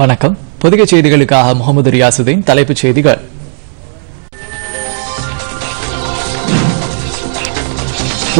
வணக்கம். புதிய செய்திகளுக்காக முகமது ரியாசுதீன் தலைப்புச் செய்திகள்.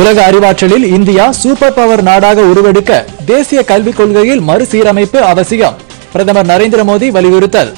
உலக அறிவாற்றலில் இந்தியா சூப்பர் பவர் நாடாக உருவெடுக்க தேசிய கல்விக் கொள்கையில் மறுசீரமைப்பு அவசியம் பிரதமர் நரேந்திர மோடி வலியுறுத்தல்.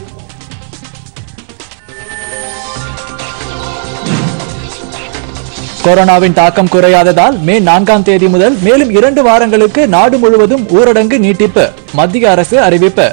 கொரோனாவின் தாக்கம் குறையாததால் மே நான்காம் தேதி முதல் மேலும் இரண்டு வாரங்களுக்கு நாடு முழுவதும் ஊரடங்கு நீட்டிப்பு மத்திய அரசு அறிவிப்பு.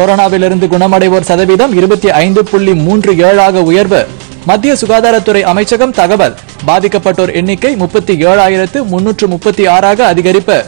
கொரோனாவிலிருந்து குணமடைவோர் சதவீதம் இருபத்தி ஐந்து புள்ளி மூன்று ஏழாக உயர்வு. மத்திய சுகாதாரத்துறை அமைச்சகம் தகவல் பாதிக்கப்பட்டோர் எண்ணிக்கை முப்பத்தி ஏழாயிரத்து முன்னூற்று முப்பத்தி ஆறாக அதிகரிப்பு.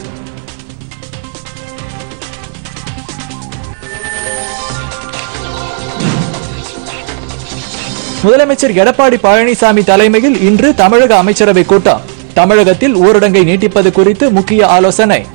முதலமைச்சர் எடப்பாடி பழனிசாமி தலைமையில் இன்று தமிழக அமைச்சரவை கூட்டம். தமிழகத்தில் ஊரடங்கை நீட்டிப்பது குறித்து முக்கிய ஆலோசனை.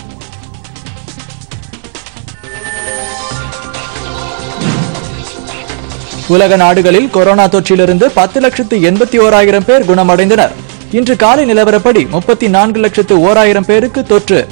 உலக நாடுகளில் கொரோனா தொற்றிலிருந்து பத்து லட்சத்து எண்பத்தி ஓராயிரம் பேர் குணமடைந்தனர். இன்று காலை நிலவரப்படி முப்பத்தி நான்கு லட்சத்து ஓராயிரம் பேருக்கு தொற்று.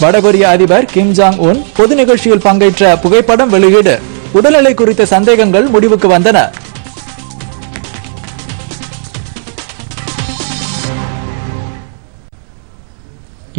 வடகொரிய அதிபர் கிம் ஜாங் உன் பொது நிகழ்ச்சியில் பங்கேற்ற புகைப்படம் வெளியீடு. உடல்நிலை குறித்த சந்தேகங்கள் முடிவுக்கு வந்தன.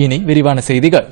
இனி விரிவான செய்திகள்.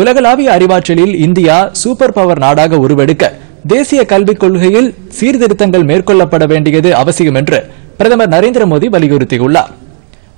உலகளாவிய அறிவாற்றலில் இந்தியா சூப்பர் பவர் நாடாக உருவெடுக்க தேசிய கல்விக் கொள்கையில் சீர்திருத்தங்கள் மேற்கொள்ளப்பட வேண்டியது அவசியம் என்று பிரதமர் நரேந்திர மோடி வலியுறுத்தியுள்ளார்.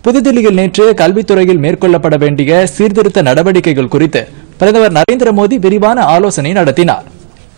புதுதில்லியில் நேற்று கல்வித்துறையில் மேற்கொள்ளப்பட வேண்டிய சீர்திருத்த நடவடிக்கைகள் குறித்து பிரதமர் நரேந்திர மோடி விரிவான ஆலோசனை நடத்தினார்.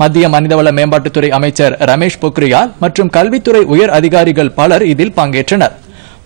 மத்திய மனிதவள மேம்பாட்டுத்துறை அமைச்சர் ரமேஷ் பொக்ரியால் மற்றும் கல்வித்துறை உயர் அதிகாரிகள் பலர் இதில் பங்கேற்றனர்.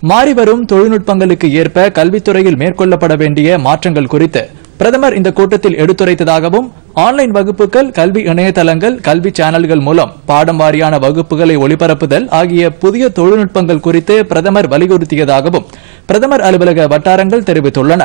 மாறிவரும் தொழில்நுட்பங்களுக்கு ஏற்ப கல்வித்துறையில் மேற்கொள்ளப்பட வேண்டிய மாற்றங்கள் குறித்து பிரதமர் இந்த கூட்டத்தில் எடுத்துரைத்ததாகவும் ஆன்லைன் வகுப்புகள் கல்வி இணையதளங்கள் கல்வி சேனல்கள் மூலம் பாடம் வாரியான வகுப்புகளை ஒளிபரப்புதல் ஆகிய புதிய தொழில்நுட்பங்கள் குறித்து பிரதமர் வலியுறுத்தியதாகவும் பிரதமர் அலுவலக வட்டாரங்கள் தெரிவித்துள்ளன.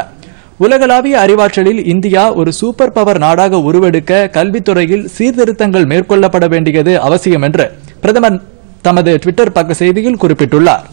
உலகளாவிய அறிவாற்றலில் இந்தியா ஒரு சூப்பர் பவர் நாடாக உருவெடுக்க கல்வித்துறையில் சீர்திருத்தங்கள் மேற்கொள்ளப்பட வேண்டியது அவசியம் என்று பிரதமர் தமது ட்விட்டர் பக்க செய்தியில் குறிப்பிட்டுள்ளார்.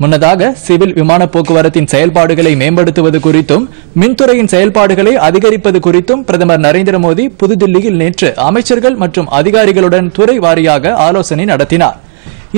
முன்னதாக சிவில் விமான போக்குவரத்தின் செயல்பாடுகளை மேம்படுத்துவது குறித்தும் மின்துறையின் செயல்பாடுகளை அதிகரிப்பது குறித்தும் பிரதமர் நரேந்திர மோடி புதுதில்லியில் நேற்று அமைச்சர்கள் மற்றும் அதிகாரிகளுடன் துறை வாரியாக ஆலோசனை நடத்தினார்.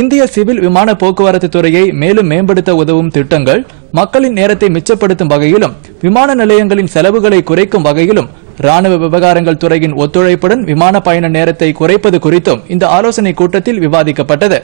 இந்திய சிவில் விமான போக்குவரத்து துறையை மேலும் மேம்படுத்த உதவும் திட்டங்கள் மக்களின் நேரத்தை மிச்சப்படுத்தும் வகையிலும் விமான நிலையங்களின் செலவுகளை குறைக்கும் வகையிலும் ராணுவ விவகாரங்கள் துறையின் ஒத்துழைப்புடன் விமான பயண நேரத்தை குறைப்பது குறித்தும் இந்த ஆலோசனை கூட்டத்தில் விவாதிக்கப்பட்டது.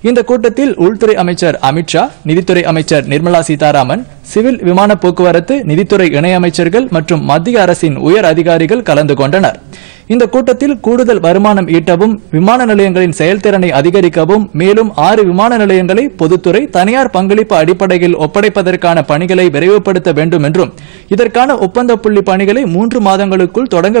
இந்த கூட்டத்தில் உள்துறை அமைச்சர் அமித்ஷா நிதித்துறை அமைச்சர் நிர்மலா சீதாராமன் சிவில் விமான போக்குவரத்து நிதித்துறை இணையமைச்சர்கள் மற்றும் மத்திய அரசின் உயர் அதிகாரிகள் கலந்து கொண்டனர். இந்த கூட்டத்தில் கூடுதல் வருமானம் ஈட்டவும் விமான நிலையங்களின் செயல்திறனை அதிகரிக்கவும் மேலும் ஆறு விமான நிலையங்களை பொதுத்துறை தனியார் பங்களிப்பு அடிப்படையில் ஒப்படைப்பதற்கான பணிகளை விரைவுபடுத்த வேண்டும் என்றும் இதற்கான ஒப்பந்த புள்ளி பணிகளை மூன்று மாதங்களுக்குள் தொடங்க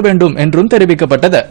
வேண்டும் என்றும் தெரிவிக்கப்பட்டது.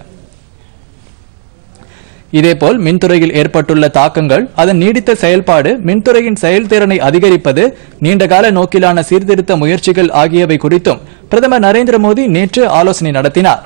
இதேபோல் மின்துறையில் ஏற்பட்டுள்ள தாக்கங்கள் அதன் நீடித்த செயல்பாடு மின்துறையின் செயல்திறனை அதிகரிப்பது நீண்டகால நோக்கிலான சீர்திருத்த முயற்சிகள் ஆகியவை குறித்தும் பிரதமர் நரேந்திர மோடி நேற்று ஆலோசனை நடத்தினார்.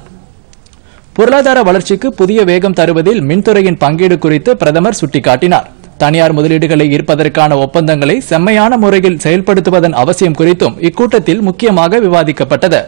பொருளாதார வளர்ச்சிக்கு புதிய வேகம் தருவதில் மின்துறையின் பங்கீடு குறித்து பிரதமர் சுட்டிக்காட்டினார். தனியார் முதலீடுகளை ஈர்ப்பதற்கான ஒப்பந்தங்களை செம்மையான முறையில் செயல்படுத்துவதன் அவசியம் குறித்தும் இக்கூட்டத்தில் முக்கியமாக விவாதிக்கப்பட்டது.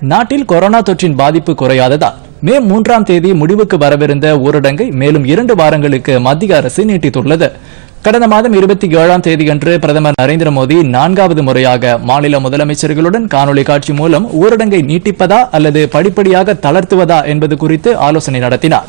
நாட்டில் கொரோனா தொற்றின் பாதிப்பு குறையாததால் மே மூன்றாம் தேதி முடிவுக்கு வரவிருந்த ஊரடங்கை மேலும் இரண்டு வாரங்களுக்கு மத்திய அரசு நீட்டித்துள்ளது. கடந்த மாதம் இருபத்தி ஏழாம் தேதியன்று பிரதமர் நரேந்திர மோடி நான்காவது முறையாக மாநில முதலமைச்சர்களுடன் காணொலி காட்சி மூலம் ஊரடங்கை நீட்டிப்பதா அல்லது படிப்படியாக தளர்த்துவதா என்பது குறித்து ஆலோசனை நடத்தினார்.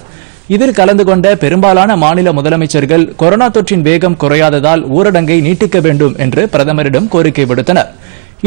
இதில் கலந்து கொண்ட பெரும்பாலான மாநில முதலமைச்சர்கள் கொரோனா தொற்றின் வேகம் குறையாததால் ஊரடங்கை நீட்டிக்க வேண்டும் என்று பிரதமரிடம் கோரிக்கை விடுத்தனர்.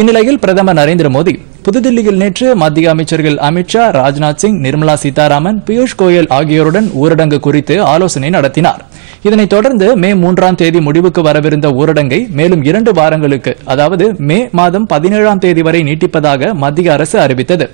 இந்நிலையில் பிரதமர் நரேந்திர மோடி புதுதில்லியில் நேற்று மத்திய அமைச்சர்கள் அமித்ஷா ராஜ்நாத் சிங் நிர்மலா சீதாராமன் பியூஷ் கோயல் ஆகியோருடன் ஊரடங்கு குறித்து ஆலோசனை நடத்தினார். இதனைத் தொடர்ந்து மே மூன்றாம் தேதி முடிவுக்கு வரவிருந்த ஊரடங்கை மேலும் இரண்டு வாரங்களுக்கு அதாவது மே மாதம் பதினேழாம் தேதி வரை நீட்டிப்பதாக மத்திய அரசு அறிவித்தது.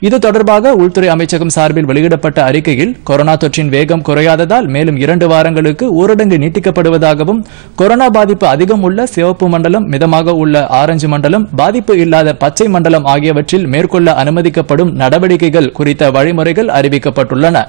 இது தொடர்பாக உள்துறை அமைச்சகம் சார்பில் வெளியிடப்பட்ட அறிக்கையில் கொரோனா தொற்றின் வேகம் குறையாததால் மேலும் இரண்டு வாரங்களுக்கு ஊரடங்கு நீட்டிக்கப்படுவதாகவும் கொரோனா பாதிப்பு அதிகம் உள்ள சிவப்பு மண்டலம் மிதமாக உள்ள ஆரஞ்சு மண்டலம் பாதிப்பு இல்லாத பச்சை மண்டலம் ஆகியவற்றில் மேற்கொள்ள அனுமதிக்கப்படும் நடவடிக்கைகள் குறித்த வழிமுறைகள் அறிவிக்கப்பட்டுள்ளன.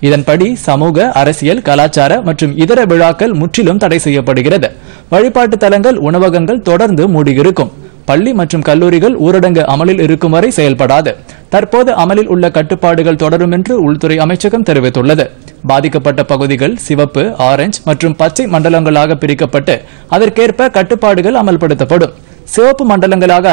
இதன்படி சமூக அரசியல் கலாச்சார மற்றும் இதர விழாக்கள் முற்றிலும் தடை செய்யப்படுகிறது. வழிபாட்டு தலங்கள் உணவகங்கள் தொடர்ந்து மூடியிருக்கும். பள்ளி மற்றும் கல்லூரிகள் ஊரடங்கு அமலில் இருக்கும் வரை செயல்படாது. தற்போது அமலில் உள்ள கட்டுப்பாடுகள் தொடரும் என்று உள்துறை அமைச்சகம் தெரிவித்துள்ளது. பாதிக்கப்பட்ட பகுதிகள் சிவப்பு ஆரஞ்சு மற்றும் பச்சை மண்டலங்களாக பிரிக்கப்பட்டு அதற்கேற்ப கட்டுப்பாடுகள் அமல்படுத்தப்படும். சிவப்பு மண்டலங்களாக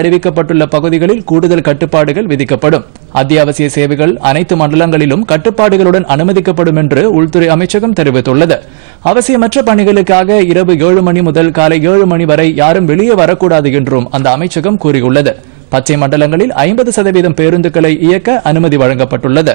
அறிவிக்கப்பட்டுள்ள பகுதிகளில் கூடுதல் கட்டுப்பாடுகள் விதிக்கப்படும். அத்தியாவசிய சேவைகள் அனைத்து மண்டலங்களிலும் கட்டுப்பாடுகளுடன் அனுமதிக்கப்படும் என்று உள்துறை அமைச்சகம் தெரிவித்துள்ளது. அவசியமற்ற பணிகளுக்காக இரவு ஏழு மணி முதல் காலை ஏழு மணி வரை யாரும் வெளியே வரக்கூடாது என்றும் அந்த அமைச்சகம் கூறியுள்ளது. பச்சை மண்டலங்களில் ஐம்பது சதவீதம் பேருந்துகளை இயக்க அனுமதி வழங்கப்பட்டுள்ளது.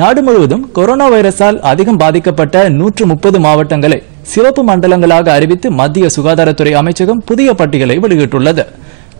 நாடு முழுவதும் கொரோனா வைரஸால் அதிகம் பாதிக்கப்பட்ட நூற்று முப்பது மாவட்டங்களை சிவப்பு மண்டலங்களாக அறிவித்து மத்திய சுகாதாரத்துறை அமைச்சகம் புதிய பட்டியலை வெளியிட்டுள்ளது.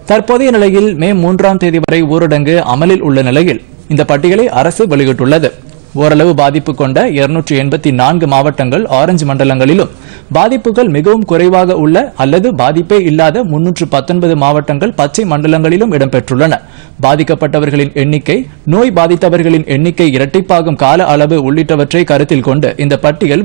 தற்போதைய நிலையில் மே மூன்றாம் தேதி வரை ஊரடங்கு அமலில் உள்ள நிலையில் இந்த பட்டியலை அரசு வெளியிட்டுள்ளது. ஓரளவு பாதிப்பு கொண்ட இருநூற்றி எண்பத்தி நான்கு மாவட்டங்கள் ஆரஞ்சு மண்டலங்களிலும். பாதிப்புகள் மிகவும் குறைவாக உள்ள அல்லது பாதிப்பே இல்லாத முன்னூற்று பத்தொன்பது மாவட்டங்கள் பச்சை மண்டலங்களிலும் இடம்பெற்றுள்ளன. பாதிக்கப்பட்டவர்களின் எண்ணிக்கை நோய் பாதித்தவர்களின் எண்ணிக்கை இரட்டிப்பாகும் கால அளவு உள்ளிட்டவற்றை கருத்தில் கொண்டு இந்த பட்டியல்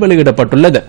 வெளியிடப்பட்டுள்ளது.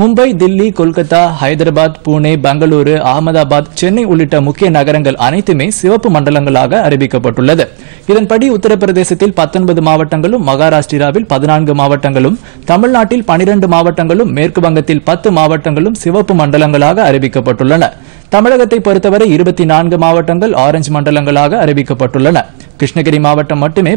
மும்பை தில்லி கொல்கத்தா ஹைதராபாத் புனே பெங்களூரு அகமதாபாத் சென்னை உள்ளிட்ட முக்கிய நகரங்கள் அனைத்துமே சிவப்பு மண்டலங்களாக அறிவிக்கப்பட்டுள்ளது. இதன்படி உத்தரப்பிரதேசத்தில் பத்தொன்பது மாவட்டங்களும் மகாராஷ்டிராவில் பதினான்கு மாவட்டங்களும் தமிழ்நாட்டில் பனிரெண்டு மாவட்டங்களும் மேற்கு வங்கத்தில் பத்து மாவட்டங்களும் சிவப்பு மண்டலங்களாக அறிவிக்கப்பட்டுள்ளன. தமிழகத்தை பொறுத்தவரை இருபத்தி நான்கு மாவட்டங்கள் ஆரஞ்சு மண்டலங்களாக அறிவிக்கப்பட்டுள்ளன. கிருஷ்ணகிரி மாவட்டம் மட்டுமே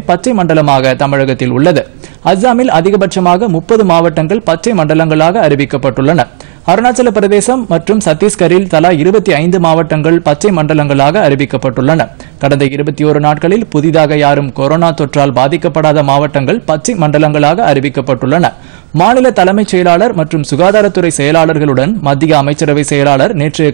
பச்சை மண்டலமாக தமிழகத்தில் உள்ளது. அஸ்ஸாமில் அதிகபட்சமாக முப்பது மாவட்டங்கள் பச்சை மண்டலங்களாக அறிவிக்கப்பட்டுள்ளன. அருணாச்சல பிரதேசம் மற்றும் சத்தீஸ்கரில் தலா இருபத்தி ஐந்து மாவட்டங்கள் பச்சை மண்டலங்களாக அறிவிக்கப்பட்டுள்ளன. கடந்த இருபத்தி ஒரு நாட்களில் புதிதாக யாரும் கொரோனா தொற்றால் பாதிக்கப்படாத மாவட்டங்கள் பச்சை மண்டலங்களாக அறிவிக்கப்பட்டுள்ளன. மாநில தலைமைச் செயலாளர் மற்றும் சுகாதாரத்துறை செயலாளர்களுடன் மத்திய அமைச்சரவை செயலாளர் நேற்று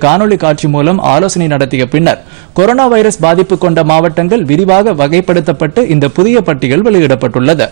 காணொலி காட்சி மூலம் ஆலோசனை நடத்திய பின்னர் கொரோனா வைரஸ் பாதிப்பு கொண்ட மாவட்டங்கள் விரிவாக வகைப்படுத்தப்பட்டு இந்த புதிய பட்டியல் வெளியிடப்பட்டுள்ளது.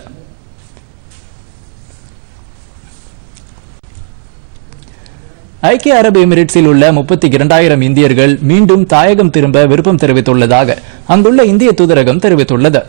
ஐக்கிய அரபு எமிரேட்ஸில் உள்ள முப்பத்தி இரண்டாயிரம் இந்தியர்கள் மீண்டும் தாயகம் திரும்ப விருப்பம் தெரிவித்துள்ளதாக அங்குள்ள இந்திய தூதரகம் தெரிவித்துள்ளது.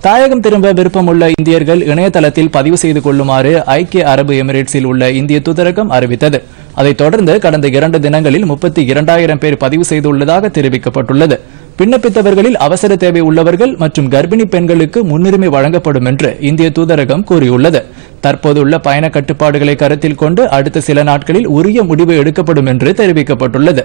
தாயகம் திரும்ப விருப்பமுள்ள இந்தியர்கள் இணையதளத்தில் பதிவு செய்து கொள்ளுமாறு ஐக்கிய அரபு எமிரேட்ஸில் உள்ள இந்திய தூதரகம் அறிவித்தது. அதைத் தொடர்ந்து கடந்த இரண்டு தினங்களில் முப்பத்தி இரண்டாயிரம் பேர் பதிவு செய்துள்ளதாக தெரிவிக்கப்பட்டுள்ளது. விண்ணப்பித்தவர்களில் அவசர தேவை உள்ளவர்கள் மற்றும் கர்ப்பிணி பெண்களுக்கு முன்னுரிமை வழங்கப்படும் என்று இந்திய தூதரகம் கூறியுள்ளது. தற்போதுள்ள பயண கட்டுப்பாடுகளை கருத்தில் கொண்டு அடுத்த சில நாட்களில் உரிய முடிவு எடுக்கப்படும் என்று தெரிவிக்கப்பட்டுள்ளது.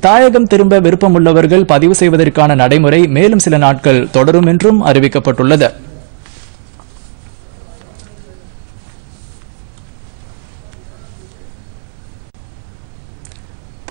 தாயகம் திரும்ப விருப்பமுள்ளவர்கள் பதிவு செய்வதற்கான நடைமுறை மேலும் சில நாட்கள் தொடரும் என்றும் அறிவிக்கப்பட்டுள்ளது.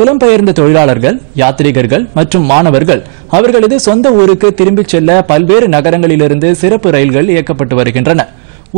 புலம்பெயர்ந்த தொழிலாளர்கள் யாத்ரீகர்கள் மற்றும் மாணவர்கள் அவர்களது சொந்த ஊருக்கு திரும்பிச் செல்ல பல்வேறு நகரங்களிலிருந்து சிறப்பு ரயில்கள் இயக்கப்பட்டு வருகின்றன.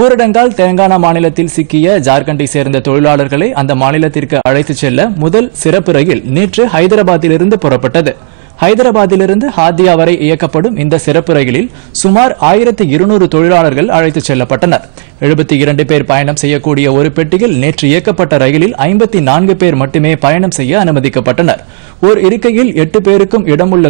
ஊரடங்கால் தெலங்கானா மாநிலத்தில் சிக்கிய ஜார்க்கண்டை சேர்ந்த தொழிலாளர்களை அந்த மாநிலத்திற்கு அழைத்துச் செல்ல முதல் சிறப்பு ரயில் நேற்று ஹைதராபாத்திலிருந்து புறப்பட்டது. ஹைதராபாத்திலிருந்து ஹாத்தியா வரை இயக்கப்படும் இந்த சிறப்பு ரயிலில் சுமார் ஆயிரத்தி இருநூறு தொழிலாளர்கள் அழைத்துச் செல்லப்பட்டனர். எழுபத்தி இரண்டு பேர் பயணம் செய்யக்கூடிய ஒரு பெட்டியில் நேற்று இயக்கப்பட்ட ரயிலில் ஐம்பத்தி நான்கு பேர் மட்டுமே பயணம் செய்ய அனுமதிக்கப்பட்டனர். ஓர் இருக்கையில் எட்டு பேருக்கும் இடமுள்ள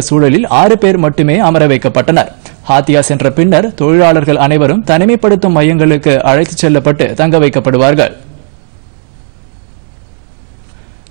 சூழலில் ஆறு பேர் மட்டுமே அமர வைக்கப்பட்டனர். ஹாத்தியா சென்ற பின்னர் தொழிலாளர்கள் அனைவரும் தனிமைப்படுத்தும் மையங்களுக்கு அழைத்துச் செல்லப்பட்டு தங்க வைக்கப்படுவார்கள்.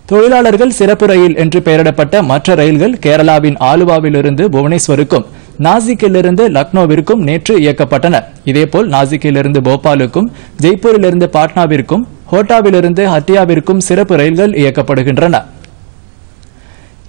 தொழிலாளர்கள் சிறப்பு ரயில் என்று பெயரிடப்பட்ட மற்ற ரயில்கள் கேரளாவின் ஆலுவாவிலிருந்து புவனேஸ்வருக்கும் நாசிக்கிலிருந்து லக்னோவிற்கும் நேற்று இயக்கப்பட்டன. இதேபோல் நாசிக்கிலிருந்து போபாலுக்கும் ஜெய்ப்பூரிலிருந்து பாட்னாவிற்கும் ஹோட்டாவிலிருந்து ஹட்டியாவிற்கும் சிறப்பு ரயில்கள் இயக்கப்படுகின்றன.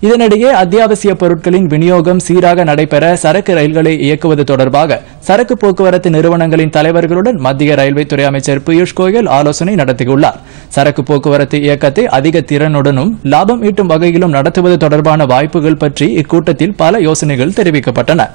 இதனிடையே அத்தியாவசிய பொருட்களின் விநியோகம் சீராக நடைபெற சரக்கு ரயில்களை இயக்குவது தொடர்பாக சரக்கு போக்குவரத்து நிறுவனங்களின் தலைவர்களுடன் மத்திய ரயில்வே துறை அமைச்சர் பியூஷ் கோயல் ஆலோசனை நடத்தியுள்ளார். சரக்கு போக்குவரத்து இயக்கத்தை அதிக திறனுடனும் லாபம் ஈட்டும் வகையிலும் நடத்துவது தொடர்பான வாய்ப்புகள் பற்றி இக்கூட்டத்தில் பல யோசனைகள் தெரிவிக்கப்பட்டன.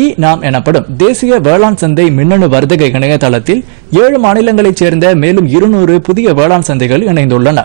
இ நாம் எனப்படும். தேசிய வேளாண் சந்தை மின்னணு வர்த்தக இணையதளத்தில் ஏழு மாநிலங்களைச் சேர்ந்த மேலும் இருநூறு புதிய வேளாண் சந்தைகள் இணைந்துள்ளன.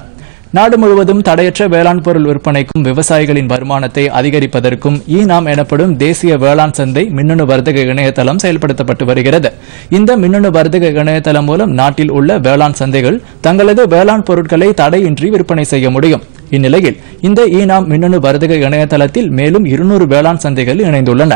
நாடு முழுவதும் தடையற்ற வேளாண் பொருள் விற்பனைக்கும் விவசாயிகளின் வருமானத்தை அதிகரிப்பதற்கும் இ நாம் எனப்படும் தேசிய வேளாண் சந்தை மின்னணு வர்த்தக இணையதளம் செயல்படுத்தப்பட்டு வருகிறது. இந்த மின்னணு வர்த்தக இணையதளம் மூலம் நாட்டில் உள்ள வேளாண் சந்தைகள் தங்களது வேளாண் பொருட்களை தடையின்றி விற்பனை செய்ய முடியும். இந்நிலையில் இந்த இ நாம் மின்னணு வர்த்தக இணையதளத்தில் மேலும் இருநூறு வேளாண் சந்தைகள் இணைந்துள்ளன.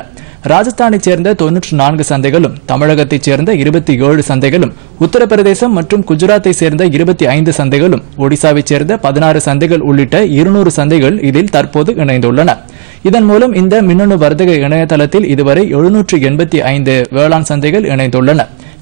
ராஜஸ்தானைச் சேர்ந்த தொன்னூற்று நான்கு சந்தைகளும் தமிழகத்தைச் சேர்ந்த இருபத்தி ஏழு சந்தைகளும் உத்தரப்பிரதேசம் மற்றும் குஜராத்தை சேர்ந்த இருபத்தி ஐந்து சந்தைகளும் ஒடிசாவைச் சேர்ந்த பதினாறு சந்தைகள் உள்ளிட்ட இருநூறு சந்தைகள் இதில் தற்போது இணைந்துள்ளன. இதன் மூலம் இந்த மின்னணு வர்த்தக இணையதளத்தில் இதுவரை எழுநூற்று எண்பத்தி ஐந்து வேளாண் சந்தைகள் இணைந்துள்ளன.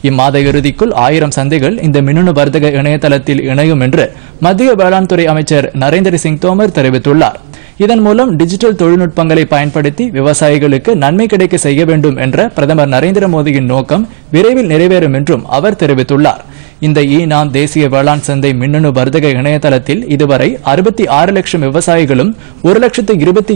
இம்மாத இறுதிக்குள் ஆயிரம் சந்தைகள் இந்த மின்னணு வர்த்தக இணையதளத்தில் இணையும் என்று மத்திய வேளாண் துறை அமைச்சர் நரேந்திர சிங் தோமர் தெரிவித்துள்ளார். இதன் மூலம் டிஜிட்டல் தொழில்நுட்பங்களை பயன்படுத்தி விவசாயிகளுக்கு நன்மை கிடைக்க செய்ய வேண்டும் என்ற பிரதமர் நரேந்திர மோடியின் நோக்கம் விரைவில் நிறைவேறும் என்றும் அவர் தெரிவித்துள்ளார். இந்த இ நாம் தேசிய வேளாண் சந்தை மின்னணு வர்த்தக இணையதளத்தில் இதுவரை அறுபத்தி ஆறு லட்சம் விவசாயிகளும் ஒரு லட்சத்து இருபத்தி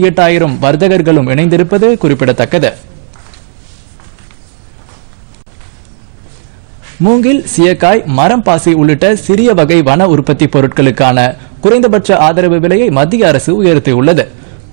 எட்டாயிரம் வர்த்தகர்களும் இணைந்திருப்பது குறிப்பிடத்தக்கது. மூங்கில் சியக்காய் மரம் பாசி உள்ளிட்ட சிறிய வகை வன உற்பத்தி பொருட்களுக்கான குறைந்தபட்ச ஆதரவு விலையை மத்திய அரசு உயர்த்தியுள்ளது.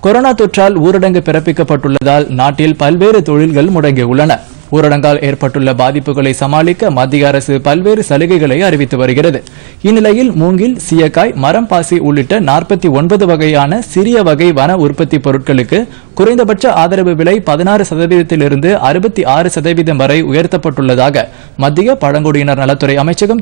கொரோனா தொற்றால் ஊரடங்கு பிறப்பிக்கப்பட்டுள்ளதால் நாட்டில் பல்வேறு தொழில்கள் முடங்கியுள்ளன. ஊரடங்கால் ஏற்பட்டுள்ள பாதிப்புகளை சமாளிக்க மத்திய அரசு பல்வேறு சலுகைகளை அறிவித்து வருகிறது. இந்நிலையில் மூங்கில் சீயக்காய் மரம் பாசி உள்ளிட்ட நாற்பத்தி ஒன்பது வகையான சிறிய வகை வன உற்பத்தி பொருட்களுக்கு குறைந்தபட்ச ஆதரவு விலை பதினாறு சதவீதத்திலிருந்து அறுபத்தி ஆறு சதவீதம் வரை உயர்த்தப்பட்டுள்ளதாக மத்திய பழங்குடியினர் நலத்துறை அமைச்சகம்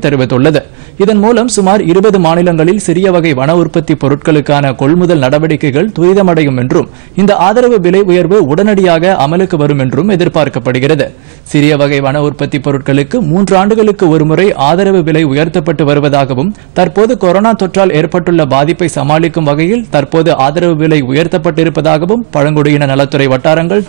தெரிவித்துள்ளது. இதன் மூலம் சுமார் இருபது மாநிலங்களில் சிறிய வகை வன உற்பத்தி பொருட்களுக்கான கொள்முதல் நடவடிக்கைகள் துரிதமடையும் என்றும் இந்த ஆதரவு விலை உயர்வு உடனடியாக அமலுக்கு வரும் என்றும் எதிர்பார்க்கப்படுகிறது. சிறிய வகை வன உற்பத்தி பொருட்களுக்கு மூன்று ஆண்டுகளுக்கு ஒருமுறை ஆதரவு விலை உயர்த்தப்பட்டு வருவதாகவும் தற்போது கொரோனா தொற்றால் ஏற்பட்டுள்ள பாதிப்பை சமாளிக்கும் வகையில் தற்போது ஆதரவு விலை உயர்த்தப்பட்டிருப்பதாகவும் பழங்குடியின நலத்துறை வட்டாரங்கள்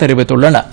தெரிவித்துள்ளன.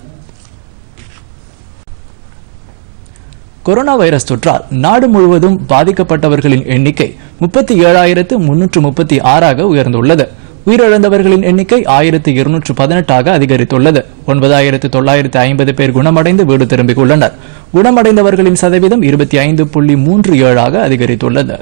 கொரோனா வைரஸ் தொற்றால் நாடு முழுவதும் பாதிக்கப்பட்டவர்களின் எண்ணிக்கை முப்பத்தி ஏழாயிரத்து முன்னூற்று முப்பத்தி ஆறாக உயர்ந்துள்ளது. உயிரிழந்தவர்களின் எண்ணிக்கை ஆயிரத்து இருநூற்று பதினெட்டாக அதிகரித்துள்ளது. ஒன்பதாயிரத்து தொள்ளாயிரத்து ஐம்பது பேர் குணமடைந்து வீடு திரும்பியுள்ளனர் குணமடைந்தவர்களின் சதவீதம் இருபத்தி ஐந்து புள்ளி மூன்று ஏழாக அதிகரித்துள்ளது.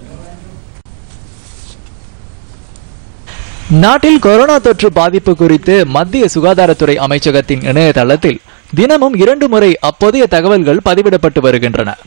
நாட்டில் கொரோனா தொற்று பாதிப்பு குறித்து மத்திய சுகாதாரத்துறை அமைச்சகத்தின் இணையதளத்தில் தினமும் இரண்டு முறை அப்போதைய தகவல்கள் பதிவிடப்பட்டு வருகின்றன.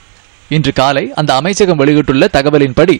இன்று காலை அந்த அமைச்சகம் வெளியிட்டுள்ள தகவலின்படி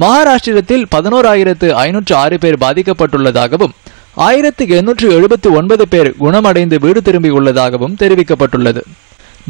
மகாராஷ்டிரத்தில் பதினோராயிரத்து ஐநூற்று ஆறு பேர் பாதிக்கப்பட்டுள்ளதாகவும் ஆயிரத்து எண்ணூற்று எழுபத்தி ஒன்பது பேர் குணமடைந்து வீடு திரும்பியுள்ளதாகவும் தெரிவிக்கப்பட்டுள்ளது.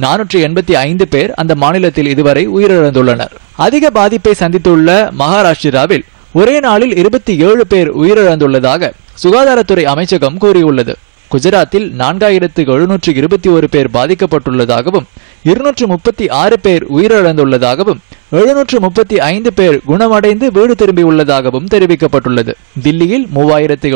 நானூற்று எண்பத்தி ஐந்து பேர் அந்த மாநிலத்தில் இதுவரை உயிரிழந்துள்ளனர். அதிக பாதிப்பை சந்தித்துள்ள மகாராஷ்டிராவில் ஒரே நாளில் இருபத்தி ஏழு பேர் உயிரிழந்துள்ளதாக சுகாதாரத்துறை அமைச்சகம் கூறியுள்ளது. குஜராத்தில் நான்காயிரத்து எழுநூற்று இருபத்தி ஒரு பேர் பாதிக்கப்பட்டுள்ளதாகவும் இருநூற்று முப்பத்தி ஆறு பேர் உயிரிழந்துள்ளதாகவும் எழுநூற்று முப்பத்தி ஐந்து பேர் குணமடைந்து வீடு திரும்பியுள்ளதாகவும் தெரிவிக்கப்பட்டுள்ளது. தில்லியில் மூவாயிரத்து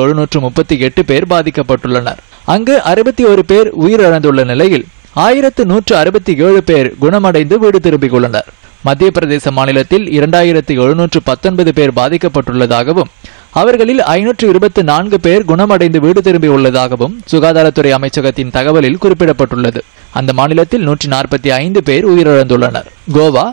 எழுநூற்று முப்பத்தி எட்டு பேர் பாதிக்கப்பட்டுள்ளனர். அங்கு அறுபத்தி ஒரு பேர் உயிரிழந்துள்ள நிலையில் ஆயிரத்து நூற்று அறுபத்தி ஏழு பேர் குணமடைந்து வீடு திரும்பியுள்ளனர். மத்திய பிரதேச மாநிலத்தில் இரண்டாயிரத்து எழுநூற்று பத்தொன்பது பேர் பாதிக்கப்பட்டுள்ளதாகவும் அவர்களில் ஐநூற்று இருபத்தி நான்கு பேர் குணமடைந்து வீடு திரும்பியுள்ளதாகவும் சுகாதாரத்துறை அமைச்சகத்தின் தகவலில் குறிப்பிடப்பட்டுள்ளது. அந்த மாநிலத்தில் நூற்றி நாற்பத்தி ஐந்து பேர் உயிரிழந்துள்ளனர். கோவா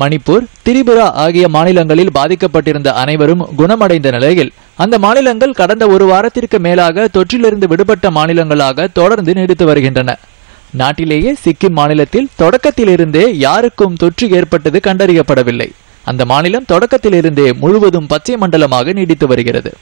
மணிப்பூர் திரிபுரா ஆகிய மாநிலங்களில் பாதிக்கப்பட்டிருந்த அனைவரும் குணமடைந்த நிலையில் அந்த மாநிலங்கள் கடந்த ஒரு வாரத்திற்கு மேலாக தொற்றிலிருந்து விடுபட்ட மாநிலங்களாக தொடர்ந்து நீடித்து வருகின்றன. நாட்டிலேயே சிக்கிம் மாநிலத்தில் தொடக்கத்திலிருந்தே யாருக்கும் தொற்று ஏற்பட்டது கண்டறியப்படவில்லை. அந்த மாநிலம் தொடக்கத்திலிருந்தே முழுவதும் பச்சை மண்டலமாக நீடித்து வருகிறது.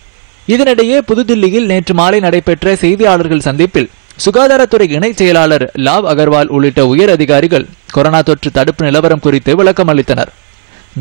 இதனிடையே புதுதில்லியில் நேற்று மாலை நடைபெற்ற செய்தியாளர்கள் சந்திப்பில் சுகாதாரத்துறை இணைச் செயலாளர் லாவ் அகர்வால் உள்ளிட்ட உயர் அதிகாரிகள் கொரோனா தொற்று தடுப்பு நிலவரம் குறித்து விளக்கம் அளித்தனர்.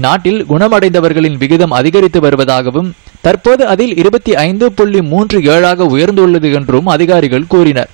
நாட்டில் குணமடைந்தவர்களின் விகிதம் அதிகரித்து வருவதாகவும் தற்போது அதில் இருபத்தி ஐந்து புள்ளி மூன்று ஏழாக உயர்ந்துள்ளது என்றும் அதிகாரிகள் கூறினர்.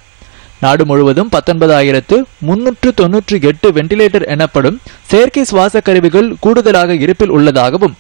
நாடு முழுவதும் பத்தொன்பதாயிரத்து முன்னூற்று தொன்னூற்றி எட்டு வெண்டிலேட்டர் எனப்படும் செயற்கை சுவாச கருவிகள் கூடுதலாக இருப்பில் உள்ளதாகவும்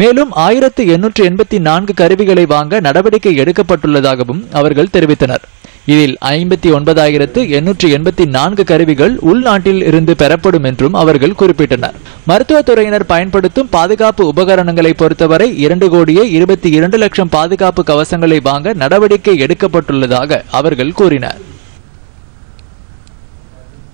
மேலும் ஆயிரத்து எண்ணூற்று எண்பத்தி நான்கு கருவிகளை வாங்க நடவடிக்கை எடுக்கப்பட்டுள்ளதாகவும் அவர்கள் தெரிவித்தனர். இதில் ஐம்பத்தி ஒன்பதாயிரத்து எண்ணூற்று எண்பத்தி நான்கு கருவிகள் உள்நாட்டில் இருந்து பெறப்படும் என்றும் அவர்கள் குறிப்பிட்டனர். மருத்துவத்துறையினர் பயன்படுத்தும் பாதுகாப்பு உபகரணங்களை பொறுத்தவரை இரண்டு கோடியே இருபத்தி இரண்டு லட்சம் பாதுகாப்பு கவசங்களை வாங்க நடவடிக்கை எடுக்கப்பட்டுள்ளதாக அவர்கள் கூறினர்.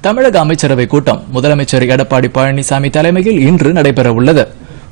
தமிழக அமைச்சரவை கூட்டம் முதலமைச்சர் எடப்பாடி பழனிசாமி தலைமையில் இன்று நடைபெறவுள்ளது.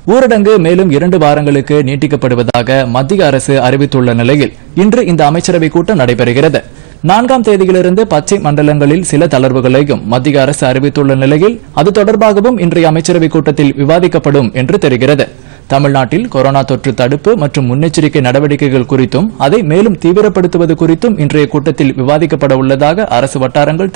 ஊரடங்கு மேலும் இரண்டு வாரங்களுக்கு நீட்டிக்கப்படுவதாக மத்திய அரசு அறிவித்துள்ள நிலையில் இன்று இந்த அமைச்சரவை கூட்டம் நடைபெறுகிறது. நான்காம் தேதியிலிருந்து பச்சை மண்டலங்களில் சில தளர்வுகளையும் மத்திய அரசு அறிவித்துள்ள நிலையில் அது தொடர்பாகவும் இன்றைய அமைச்சரவை கூட்டத்தில் விவாதிக்கப்படும் என்று தெரிகிறது. தமிழ்நாட்டில் கொரோனா தொற்று தடுப்பு மற்றும் முன்னெச்சரிக்கை நடவடிக்கைகள் குறித்தும் அதை மேலும் தீவிரப்படுத்துவது குறித்தும் இன்றைய கூட்டத்தில் விவாதிக்கப்பட உள்ளதாக அரசு வட்டாரங்கள்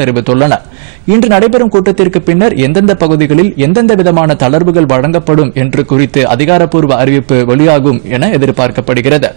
தெரிவித்துள்ளன. இன்று நடைபெறும் கூட்டத்திற்கு பின்னர் எந்தெந்த பகுதிகளில் எந்தெந்த விதமான தளர்வுகள் வழங்கப்படும் என்று குறித்து அதிகாரப்பூர்வ அறிவிப்பு வெளியாகும் என எதிர்பார்க்கப்படுகிறது.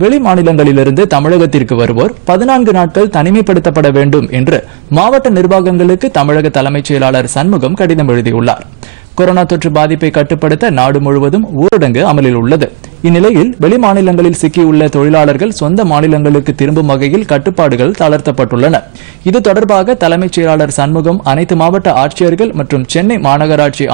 வெளி மாநிலங்களிலிருந்து தமிழகத்திற்கு வருவோர் பதினான்கு நாட்கள் தனிமைப்படுத்தப்பட வேண்டும் என்று மாவட்ட நிர்வாகங்களுக்கு தமிழக தலைமைச் செயலாளர் சண்முகம் கடிதம் எழுதியுள்ளார். கொரோனா தொற்று பாதிப்பை கட்டுப்படுத்த நாடு முழுவதும் ஊரடங்கு அமலில் உள்ளது. இந்நிலையில் வெளி மாநிலங்களில் சிக்கியுள்ள தொழிலாளர்கள் சொந்த மாநிலங்களுக்கு திரும்பும் வகையில் கட்டுப்பாடுகள் தளர்த்தப்பட்டுள்ளன. இது தொடர்பாக தலைமைச் செயலாளர் சண்முகம் அனைத்து மாவட்ட ஆட்சியர்கள் மற்றும் சென்னை மாநகராட்சி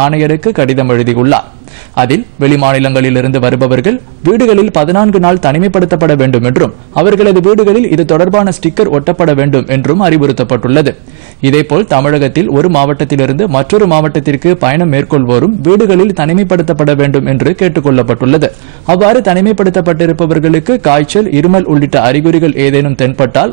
ஆணையருக்கு கடிதம் எழுதியுள்ளார். அதில் வெளி மாநிலங்களிலிருந்து வருபவர்கள் வீடுகளில் பதினான்கு நாள் தனிமைப்படுத்தப்பட வேண்டும் என்றும் அவர்களது வீடுகளில் இது தொடர்பான ஸ்டிக்கர் ஒட்டப்பட வேண்டும் என்றும் அறிவுறுத்தப்பட்டுள்ளது. இதேபோல் தமிழகத்தில் ஒரு மாவட்டத்திலிருந்து மற்றொரு மாவட்டத்திற்கு பயணம் மேற்கொள்வோரும் வீடுகளில் தனிமைப்படுத்தப்பட வேண்டும் என்று கேட்டுக் கொள்ளப்பட்டுள்ளது அவ்வாறு தனிமைப்படுத்தப்பட்டிருப்பவர்களுக்கு காய்ச்சல் இருமல் உள்ளிட்ட அறிகுறிகள் ஏதேனும் தென்பட்டால்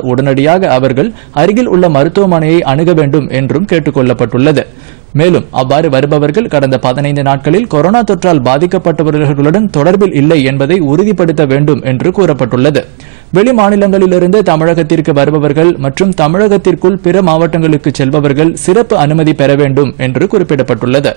உடனடியாக அவர்கள் அருகில் உள்ள மருத்துவமனையை அணுக வேண்டும் என்றும் கேட்டுக் கொள்ளப்பட்டுள்ளது மேலும் அவ்வாறு வருபவர்கள் கடந்த பதினைந்து நாட்களில் கொரோனா தொற்றால் பாதிக்கப்பட்டவர்களுடன் தொடர்பில் இல்லை என்பதை உறுதிப்படுத்த வேண்டும் என்று கூறப்பட்டுள்ளது. வெளி மாநிலங்களிலிருந்து தமிழகத்திற்கு வருபவர்கள் மற்றும் தமிழகத்திற்குள் பிற மாவட்டங்களுக்கு செல்பவர்கள் சிறப்பு அனுமதி பெற வேண்டும் என்று குறிப்பிடப்பட்டுள்ளது.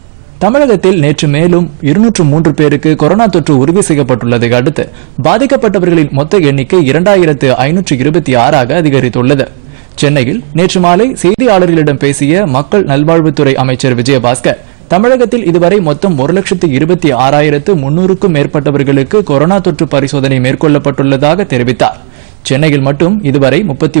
தமிழகத்தில் நேற்று மேலும் இருநூற்று மூன்று பேருக்கு கொரோனா தொற்று உறுதி செய்யப்பட்டுள்ளதை அடுத்து பாதிக்கப்பட்டவர்களின் மொத்த எண்ணிக்கை இரண்டாயிரத்து ஐநூற்று இருபத்தி ஆறாக அதிகரித்துள்ளது. சென்னையில் நேற்று மாலை செய்தியாளர்களிடம் பேசிய மக்கள் நல்வாழ்வுத்துறை அமைச்சர் விஜயபாஸ்கர் தமிழகத்தில் இதுவரை மொத்தம் ஒரு லட்சத்து இருபத்தி ஆறாயிரத்து முன்னூறுக்கும் மேற்பட்டவர்களுக்கு கொரோனா தொற்று பரிசோதனை மேற்கொள்ளப்பட்டுள்ளதாக தெரிவித்தார். சென்னையில் மட்டும் இதுவரை முப்பத்தி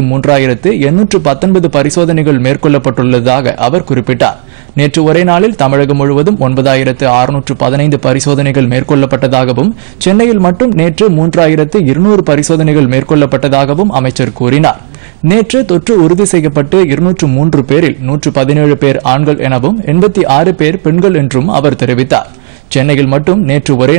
மூன்றாயிரத்து எண்ணூற்று பத்தொன்பது பரிசோதனைகள் மேற்கொள்ளப்பட்டுள்ளதாக அவர் குறிப்பிட்டார். நேற்று ஒரே நாளில் தமிழகம் முழுவதும் ஒன்பதாயிரத்து அறுநூற்று பதினைந்து பரிசோதனைகள் மேற்கொள்ளப்பட்டதாகவும் சென்னையில் மட்டும் நேற்று மூன்றாயிரத்து இருநூறு பரிசோதனைகள் மேற்கொள்ளப்பட்டதாகவும் அமைச்சர் கூறினார். நேற்று தொற்று உறுதி செய்யப்பட்டு இருநூற்று மூன்று பேரில் நூற்று பதினேழு பேர் ஆண்கள் எனவும் எண்பத்தி ஆறு பேர் பெண்கள் என்றும் அவர் தெரிவித்தார். சென்னையில் மட்டும் நேற்று ஒரே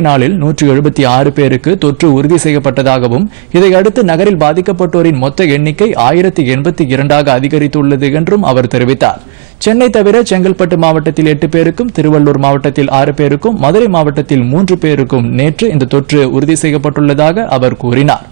நாளில் நூற்று எழுபத்தி ஆறு பேருக்கு தொற்று உறுதி செய்யப்பட்டதாகவும் இதையடுத்து நகரில் பாதிக்கப்பட்டோரின் மொத்த எண்ணிக்கை ஆயிரத்தி எண்பத்தி இரண்டாக அதிகரித்துள்ளது என்றும் அவர் தெரிவித்தார். சென்னை தவிர செங்கல்பட்டு மாவட்டத்தில் எட்டு பேருக்கும் திருவள்ளூர் மாவட்டத்தில் ஆறு பேருக்கும் மதுரை மாவட்டத்தில் மூன்று பேருக்கும் நேற்று இந்த தொற்று உறுதி செய்யப்பட்டுள்ளதாக அவர் கூறினார்.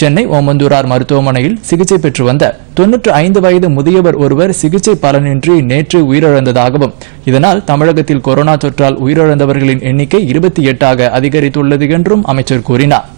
சென்னை ஓமந்தூரார் மருத்துவமனையில் சிகிச்சை பெற்று வந்த தொன்னூற்று ஐந்து வயது முதியவர் ஒருவர் சிகிச்சை பலனின்றி நேற்று உயிரிழந்ததாகவும் இதனால் தமிழகத்தில் கொரோனா தொற்றால் உயிரிழந்தவர்களின் எண்ணிக்கை இருபத்தி எட்டாக அதிகரித்துள்ளது என்றும் அமைச்சர் கூறினார்.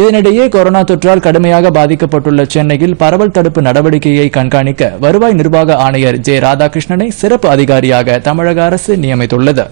இதனிடையே கொரோனா தொற்றால் கடுமையாக பாதிக்கப்பட்டுள்ள சென்னையில் பரவல் தடுப்பு நடவடிக்கையை கண்காணிக்க வருவாய் நிர்வாக ஆணையர் ஜே ராதாகிருஷ்ணனை சிறப்பு அதிகாரியாக தமிழக அரசு நியமித்துள்ளது.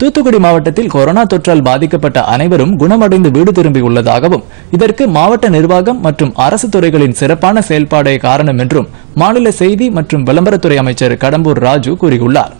தூத்துக்குடி மாவட்டத்தில் கொரோனா தொற்றால் பாதிக்கப்பட்ட அனைவரும் குணமடைந்து வீடு திரும்பியுள்ளதாகவும் இதற்கு மாவட்ட நிர்வாகம் மற்றும் அரசு துறைகளின் சிறப்பான செயல்பாடே காரணம் என்றும் மாநில செய்தி மற்றும் விளம்பரத்துறை அமைச்சர் கடம்பூர் ராஜு கூறியுள்ளார்.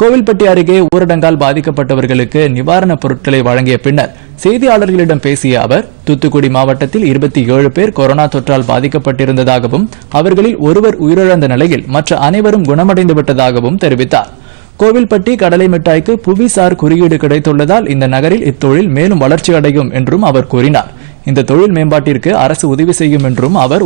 கோவில்பட்டி அருகே ஊரடங்கால் பாதிக்கப்பட்டவர்களுக்கு நிவாரணப் பொருட்களை வழங்கிய பின்னர் செய்தியாளர்களிடம் பேசிய அவர் தூத்துக்குடி மாவட்டத்தில் இருபத்தி ஏழு பேர் கொரோனா தொற்றால் பாதிக்கப்பட்டிருந்ததாகவும் அவர்களில் ஒருவர் உயிரிழந்த நிலையில் மற்ற அனைவரும் குணமடைந்து விட்டதாகவும் தெரிவித்தார். கோவில்பட்டி கடலை மிட்டாய்க்கு புவிசார் குறியீடு கிடைத்துள்ளதால் இந்த நகரில் இத்தொழில் மேலும் வளர்ச்சி அடையும் என்றும் அவர் கூறினார். இந்த தொழில் மேம்பாட்டிற்கு அரசு உதவி செய்யும் என்றும் அவர்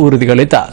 உறுதியளித்தார்.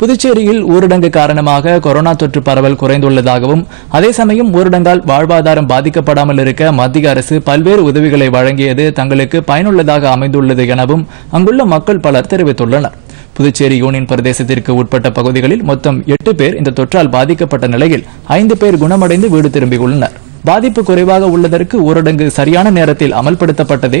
புதுச்சேரியில் ஊரடங்கு காரணமாக கொரோனா தொற்று பரவல் குறைந்துள்ளதாகவும் அதே சமயம் ஊரடங்கால் வாழ்வாதாரம் பாதிக்கப்படாமல் இருக்க மத்திய அரசு பல்வேறு உதவிகளை வழங்கியது தங்களுக்கு பயனுள்ளதாக அமைந்துள்ளது எனவும் அங்குள்ள மக்கள் பலர் தெரிவித்துள்ளனர். புதுச்சேரி யூனியன் பிரதேசத்திற்கு உட்பட்ட பகுதிகளில் மொத்தம் எட்டு பேர் இந்த தொற்றால் பாதிக்கப்பட்ட நிலையில் ஐந்து பேர் குணமடைந்து வீடு திரும்பியுள்ளனர். பாதிப்பு குறைவாக உள்ளதற்கு ஊரடங்கு சரியான நேரத்தில் அமல்படுத்தப்பட்டதே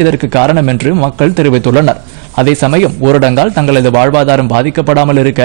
இதற்கு காரணம் என்று மக்கள் தெரிவித்துள்ளனர். அதே சமயம் ஊரடங்கால் தங்களது வாழ்வாதாரம் பாதிக்கப்படாமல் இருக்க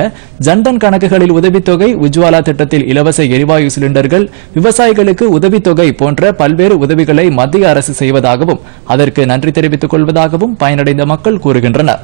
ஜன்தன் கணக்குகளில் உதவித்தொகை உஜ்வாலா திட்டத்தில் இலவச எரிவாயு சிலிண்டர்கள் விவசாயிகளுக்கு உதவித்தொகை போன்ற பல்வேறு உதவிகளை மத்திய அரசு செய்வதாகவும் அதற்கு நன்றி தெரிவித்துக் கொள்வதாகவும் பயனடைந்த மக்கள் கூறுகின்றனர்.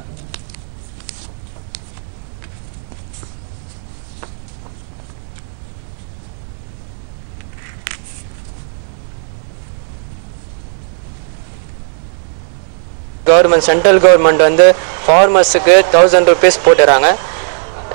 கவர்மெண்ட் சென்ட்ரல் கவர்மெண்ட் வந்து ஃபார்மர்ஸுக்கு தௌசண்ட் ருபீஸ் போட்டுறாங்க.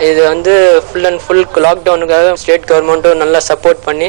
இது வந்து ஃபுல் அண்ட் ஃபுல் லாக்டவுனுக்காக ஸ்டேட் கவர்மெண்ட்டும் நல்லா சப்போர்ட் பண்ணி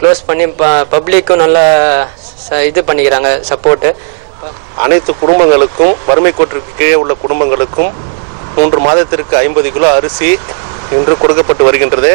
க்ளோஸ் பண்ணி ப பப்ளிக்கும் நல்லா ச- இது பண்ணிக்கிறாங்க சப்போர்ட்டு அனைத்து குடும்பங்களுக்கும் வறுமை கோட்டிற்கு கீழே உள்ள குடும்பங்களுக்கும் மூன்று மாதத்திற்கு ஐம்பது கிலோ அரிசி இன்று கொடுக்கப்பட்டு வருகின்றது.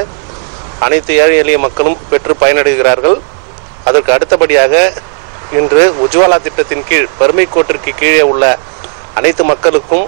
அனைத்து ஏழை எளிய மக்களும் பெற்று பயனடைகிறார்கள். அதற்கு அடுத்தபடியாக இன்று உஜ்வாலா திட்டத்தின் கீழ் பெருமை கோட்டிற்கு கீழே உள்ள அனைத்து மக்களுக்கும்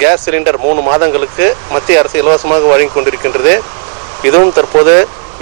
கேஸ் சிலிண்டர் மூணு மாதங்களுக்கு மத்திய அரசு இலவசமாக வழங்கி கொண்டிருக்கின்றது. இதுவும் தற்போது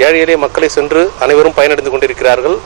ஏழை எளிய மக்களை சென்று அனைவரும் பயனடைந்து கொண்டிருக்கிறார்கள்.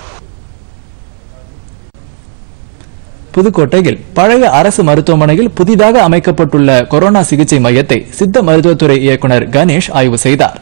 புதுக்கோட்டையில் பழைய அரசு மருத்துவமனையில் புதிதாக அமைக்கப்பட்டுள்ள கொரோனா சிகிச்சை மையத்தை சித்த மருத்துவத்துறை இயக்குனர் கணேஷ் ஆய்வு செய்தார்.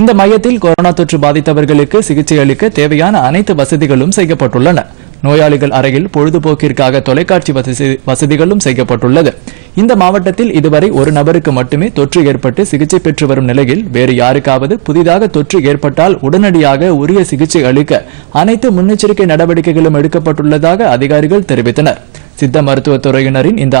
இந்த மையத்தில் கொரோனா தொற்று பாதித்தவர்களுக்கு சிகிச்சை அளிக்க தேவையான அனைத்து வசதிகளும் செய்யப்பட்டுள்ளன. நோயாளிகள் அறையில் பொழுதுபோக்கிற்காக தொலைக்காட்சி வசதி- வசதிகளும் செய்யப்பட்டுள்ளது. இந்த மாவட்டத்தில் இதுவரை ஒரு நபருக்கு மட்டுமே தொற்று ஏற்பட்டு சிகிச்சை பெற்று வரும் நிலையில் வேறு யாருக்காவது புதிதாக தொற்று ஏற்பட்டால் உடனடியாக உரிய சிகிச்சை அளிக்க அனைத்து முன்னெச்சரிக்கை நடவடிக்கைகளும் எடுக்கப்பட்டுள்ளதாக அதிகாரிகள் தெரிவித்தனர். சித்த மருத்துவத்துறையினரின் இந்த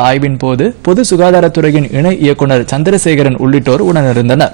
ஆய்வின் போது பொது சுகாதாரத்துறையின் இணை இயக்குனர் சந்திரசேகரன் உள்ளிட்டோர் உடனிருந்தனர்.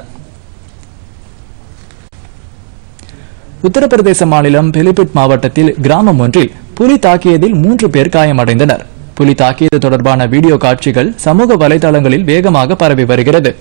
உத்தரப்பிரதேச மாநிலம் பிலிபிட் மாவட்டத்தில் கிராமம் ஒன்றில் புலி தாக்கியதில் மூன்று பேர் காயமடைந்தனர். புலி தாக்கியது தொடர்பான வீடியோ காட்சிகள் சமூக வலைதளங்களில் வேகமாக பரவி வருகிறது.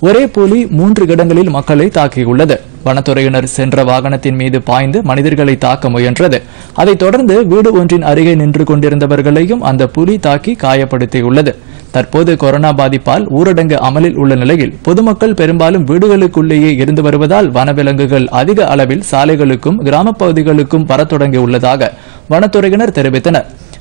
ஒரே புலி மூன்று இடங்களில் மக்களை தாக்கியுள்ளது. வனத்துறையினர் சென்ற வாகனத்தின் மீது பாய்ந்து மனிதர்களை தாக்க முயன்றது. அதைத் தொடர்ந்து வீடு ஒன்றின் அருகே நின்று கொண்டிருந்தவர்களையும் அந்த புலி தாக்கி காயப்படுத்தியுள்ளது. தற்போது கொரோனா பாதிப்பால் ஊரடங்கு அமலில் உள்ள நிலையில் பொதுமக்கள் பெரும்பாலும் வீடுகளுக்குள்ளேயே இருந்து வருவதால் வனவிலங்குகள் அதிக அளவில் சாலைகளுக்கும் கிராமப் பகுதிகளுக்கும் வரத் தொடங்கியுள்ளதாக வனத்துறையினர் தெரிவித்தனர்.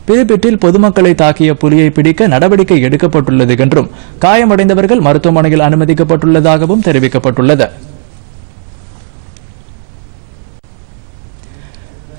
பிலிபிட்டில் பொதுமக்களை தாக்கிய புலியை பிடிக்க நடவடிக்கை எடுக்கப்பட்டுள்ளது என்றும் காயமடைந்தவர்கள் மருத்துவமனையில் அனுமதிக்கப்பட்டுள்ளதாகவும் தெரிவிக்கப்பட்டுள்ளது.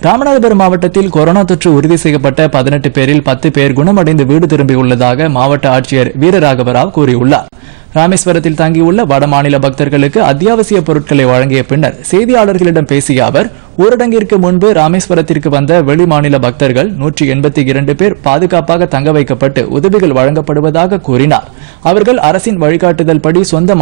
ராமநாதபுரம் மாவட்டத்தில் கொரோனா தொற்று உறுதி செய்யப்பட்ட பதினெட்டு பேரில் பத்து பேர் குணமடைந்து வீடு திரும்பியுள்ளதாக மாவட்ட ஆட்சியர் வீரராகவராவ் கூறியுள்ளார். ராமேஸ்வரத்தில் தங்கியுள்ள வடமாநில பக்தர்களுக்கு அத்தியாவசிய பொருட்களை வழங்கிய பின்னர் செய்தியாளர்களிடம் பேசிய அவர் ஊரடங்கிற்கு முன்பு ராமேஸ்வரத்திற்கு வந்த வெளிமாநில பக்தர்கள் நூற்றி எண்பத்தி இரண்டு பேர் பாதுகாப்பாக தங்க வைக்கப்பட்டு உதவிகள் வழங்கப்படுவதாக கூறினார். அவர்கள் அரசின் வழிகாட்டுதல் படி சொந்த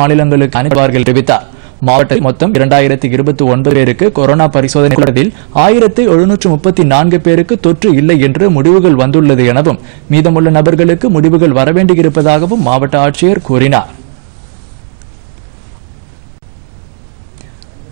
மாநிலங்களுக்கு அனுப்புவார்கள் தெரிவித்தார். மாவட்டத்தில் மொத்தம் இரண்டாயிரத்தி இருபத்தி ஒன்பது பேருக்கு கொரோனா பரிசோதனை கூடத்தில் ஆயிரத்து எழுநூற்று முப்பத்தி நான்கு பேருக்கு தொற்று இல்லை என்று முடிவுகள் வந்துள்ளது எனவும் மீதமுள்ள நபர்களுக்கு முடிவுகள் வரவேண்டியிருப்பதாகவும் மாவட்ட ஆட்சியர் கூறினார்.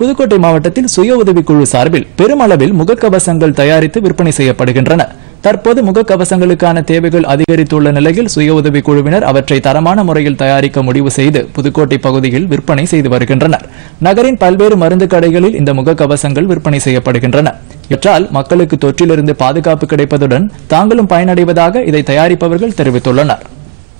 புதுக்கோட்டை மாவட்டத்தில் சுய உதவிக்குழு சார்பில் பெருமளவில் முகக்கவசங்கள் தயாரித்து விற்பனை செய்யப்படுகின்றன. தற்போது முகக்கவசங்களுக்கான தேவைகள் அதிகரித்துள்ள நிலையில் சுய உதவி குழுவினர் அவற்றை தரமான முறையில் தயாரிக்க முடிவு செய்து புதுக்கோட்டை பகுதியில் விற்பனை செய்து வருகின்றனர். நகரின் பல்வேறு மருந்து கடைகளில் இந்த முகக்கவசங்கள் விற்பனை செய்யப்படுகின்றன. இவற்றால் மக்களுக்கு தொற்றிலிருந்து பாதுகாப்பு கிடைப்பதுடன் தாங்களும் பயனடைவதாக இதை தயாரிப்பவர்கள் தெரிவித்துள்ளனர்.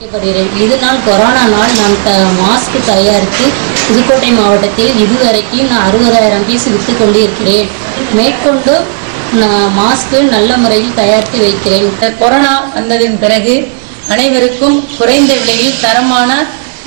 வைக்கப்படுகிறேன் இது நாள் கொரோனா நாள். நான் த மாஸ்க் தயாரித்து புதுக்கோட்டை மாவட்டத்தில் இதுவரைக்கும் நான் அறுபதாயிரம் பீஸ் விற்று கொண்டு இருக்கிறேன் மேற்கொண்டு நான் மாஸ்க்கு நல்ல முறையில் தயாரித்து வைக்கிறேன். இந்த கொரோனா வந்ததின் பிறகு அனைவருக்கும் குறைந்த விலையில் தரமான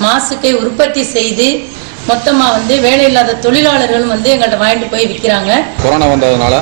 மாசுக்கை உற்பத்தி செய்து மொத்தமாக வந்து வேலையில்லாத தொழிலாளர்களும் வந்து எங்கள்கிட்ட வாங்கிட்டு போய் விற்கிறாங்க கொரோனா வந்ததுனால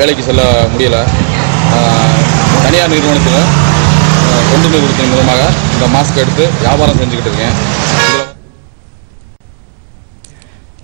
வேலைக்கு செல்ல முடியலை. தனியார் நிறுவனத்தில் ஒன்றுமை தொண்டு மூலமாக இந்த மாஸ்க் எடுத்து வியாபாரம் செஞ்சுக்கிட்டு இருக்கேன்.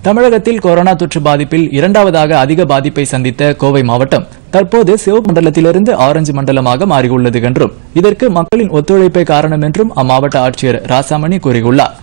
தமிழகத்தில் கொரோனா தொற்று பாதிப்பில் இரண்டாவதாக அதிக பாதிப்பை சந்தித்த கோவை மாவட்டம் தற்போது சிவப்பு மண்டலத்திலிருந்து ஆரஞ்சு மண்டலமாக மாறியுள்ளது என்றும் இதற்கு மக்களின் ஒத்துழைப்பை காரணம் என்றும் அம்மாவட்ட ஆட்சியர் ராசாமணி கூறியுள்ளார்.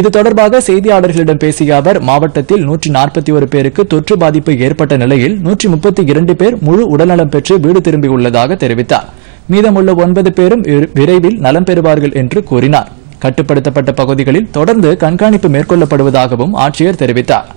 இது தொடர்பாக செய்தியாளர்களிடம் பேசிய அவர் மாவட்டத்தில் நூற்றி நாற்பத்தி ஒரு பேருக்கு தொற்று பாதிப்பு ஏற்பட்ட நிலையில் நூற்றி முப்பத்தி இரண்டு பேர் முழு உடல்நலம் பெற்று வீடு திரும்பியுள்ளதாக தெரிவித்தார். மீதமுள்ள ஒன்பது பேரும் விரைவில் நலம் பெறுவார்கள் என்று கூறினார். கட்டுப்படுத்தப்பட்ட பகுதிகளில் தொடர்ந்து கண்காணிப்பு மேற்கொள்ளப்படுவதாகவும் ஆட்சியர் தெரிவித்தார்.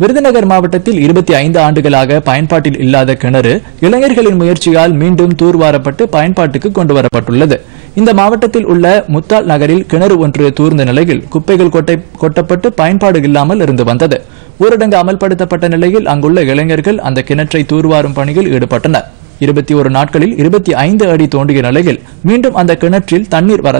விருதுநகர் மாவட்டத்தில் இருபத்தி ஐந்து ஆண்டுகளாக பயன்பாட்டில் இல்லாத கிணறு இளைஞர்களின் முயற்சியால் மீண்டும் தூர்வாரப்பட்டு பயன்பாட்டுக்கு கொண்டு வரப்பட்டுள்ளது இந்த மாவட்டத்தில் உள்ள முத்தால் நகரில் கிணறு ஒன்று தூர்ந்த நிலையில் குப்பைகள் கொட்டை கொட்டப்பட்டு பயன்பாடு இல்லாமல் இருந்து வந்தது. ஊரடங்கு அமல்படுத்தப்பட்ட நிலையில் அங்குள்ள இளைஞர்கள் அந்த கிணற்றை தூர்வாரும் பணியில் ஈடுபட்டனர். இருபத்தி ஒரு நாட்களில் இருபத்தி ஐந்து அடி தோண்டிய நிலையில் மீண்டும் அந்த கிணற்றில் தண்ணீர் வர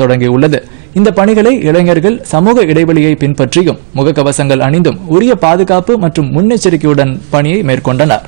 தொடங்கியுள்ளது. இந்த பணிகளை இளைஞர்கள் சமூக இடைவெளியை பின்பற்றியும் முகக்கவசங்கள் அணிந்தும் உரிய பாதுகாப்பு மற்றும் முன்னெச்சரிக்கையுடன் பணியை மேற்கொண்டனர்.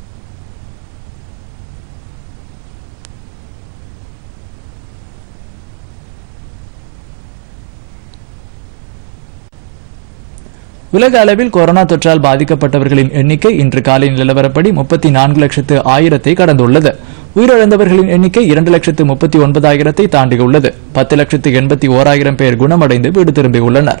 உலக அளவில் கொரோனா தொற்றால் பாதிக்கப்பட்டவர்களின் எண்ணிக்கை இன்று காலை நிலவரப்படி முப்பத்தி நான்கு லட்சத்து ஆயிரத்தை கடந்துள்ளது. உயிரிழந்தவர்களின் எண்ணிக்கை இரண்டு லட்சத்து முப்பத்தி ஒன்பதாயிரத்தை தாண்டியுள்ளது. பத்து லட்சத்து எண்பத்தி ஓராயிரம் பேர் குணமடைந்து வீடு திரும்பியுள்ளனர்.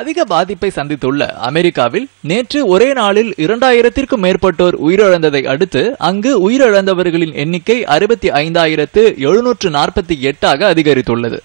அதிக பாதிப்பை சந்தித்துள்ள அமெரிக்காவில் நேற்று ஒரே நாளில் இரண்டாயிரத்திற்கும் மேற்பட்டோர் உயிரிழந்ததை அடுத்து அங்கு உயிரிழந்தவர்களின் எண்ணிக்கை அறுபத்தி ஐந்தாயிரத்து எழுநூற்று நாற்பத்தி எட்டாக அதிகரித்துள்ளது.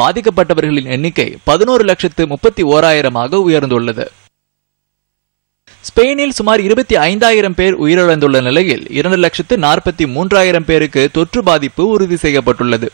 பாதிக்கப்பட்டவர்களின் எண்ணிக்கை பதினோரு லட்சத்து முப்பத்தி ஓராயிரமாக உயர்ந்துள்ளது. ஸ்பெயினில் சுமார் இருபத்தி ஐந்தாயிரம் பேர் உயிரிழந்துள்ள நிலையில் இரண்டு லட்சத்து நாற்பத்தி மூன்றாயிரம் பேருக்கு தொற்று பாதிப்பு உறுதி செய்யப்பட்டுள்ளது.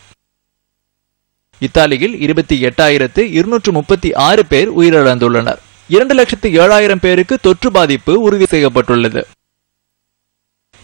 இத்தாலியில் இருபத்தி எட்டாயிரத்து இருநூற்று முப்பத்தி ஆறு பேர் உயிரிழந்துள்ளனர். இரண்டு லட்சத்து ஏழாயிரம் பேருக்கு தொற்று பாதிப்பு உறுதி செய்யப்பட்டுள்ளது.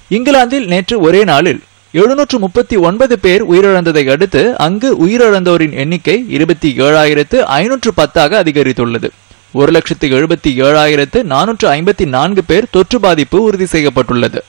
இங்கிலாந்தில் நேற்று ஒரே நாளில் எழுநூற்று முப்பத்தி ஒன்பது பேர் உயிரிழந்ததை அடுத்து அங்கு உயிரிழந்தோரின் எண்ணிக்கை இருபத்தி ஏழாயிரத்து ஐநூற்று பத்தாக அதிகரித்துள்ளது. ஒரு லட்சத்து எழுபத்தி ஏழாயிரத்து நானூற்று ஐம்பத்தி நான்கு பேர் தொற்று பாதிப்பு உறுதி செய்யப்பட்டுள்ளது.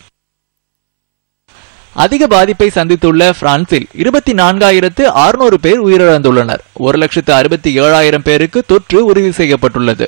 அதிக பாதிப்பை சந்தித்துள்ள பிரான்சில் இருபத்தி நான்காயிரத்து அறுநூறு பேர் உயிரிழந்துள்ளனர். ஒரு லட்சத்து அறுபத்தி ஏழாயிரம் பேருக்கு தொற்று உறுதி செய்யப்பட்டுள்ளது.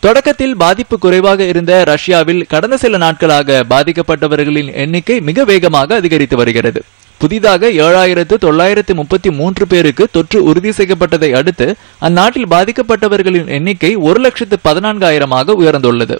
தொடக்கத்தில் பாதிப்பு குறைவாக இருந்த ரஷ்யாவில் கடந்த சில நாட்களாக பாதிக்கப்பட்டவர்களின் எண்ணிக்கை மிக வேகமாக அதிகரித்து வருகிறது. புதிதாக ஏழாயிரத்து தொள்ளாயிரத்து முப்பத்தி மூன்று பேருக்கு தொற்று உறுதி செய்யப்பட்டதை அடுத்து அந்நாட்டில் பாதிக்கப்பட்டவர்களின் எண்ணிக்கை ஒரு லட்சத்து பதினான்காயிரமாக உயர்ந்துள்ளது.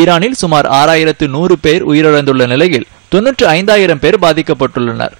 ஈரானில் சுமார் ஆறாயிரத்து நூறு பேர் உயிரிழந்துள்ள நிலையில் தொன்னூற்று ஐந்தாயிரம் பேர் பாதிக்கப்பட்டுள்ளனர்.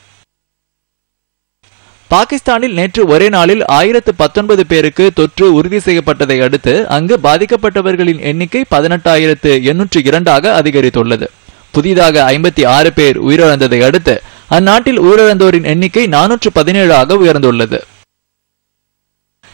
பாகிஸ்தானில் நேற்று ஒரே நாளில் ஆயிரத்து பத்தொன்பது பேருக்கு தொற்று உறுதி செய்யப்பட்டதை அடுத்து அங்கு பாதிக்கப்பட்டவர்களின் எண்ணிக்கை பதினெட்டாயிரத்து எண்ணூற்று இரண்டாக அதிகரித்துள்ளது. புதிதாக ஐம்பத்தி ஆறு பேர் உயிரிழந்ததை அடுத்து அந்நாட்டில் உயிரிழந்தோரின் எண்ணிக்கை நானூற்று பதினேழாக உயர்ந்துள்ளது.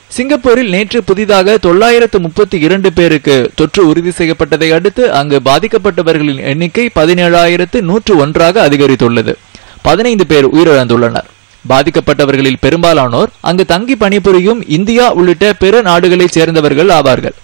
சிங்கப்பூரில் நேற்று புதிதாக தொள்ளாயிரத்து முப்பத்தி இரண்டு பேருக்கு தொற்று உறுதி செய்யப்பட்டதை அடுத்து அங்கு பாதிக்கப்பட்டவர்களின் எண்ணிக்கை பதினேழாயிரத்து நூற்று ஒன்றாக அதிகரித்துள்ளது. பதினைந்து பேர் உயிரிழந்துள்ளனர். பாதிக்கப்பட்டவர்களில் பெரும்பாலானோர் அங்கு தங்கி பணிபுரியும் இந்தியா உள்ளிட்ட பிற நாடுகளைச் சேர்ந்தவர்கள் ஆவார்கள்.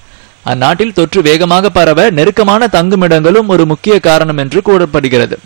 அந்நாட்டில் தொற்று வேகமாக பரவ நெருக்கமான தங்குமிடங்களும் ஒரு முக்கிய காரணம் என்று கூறப்படுகிறது.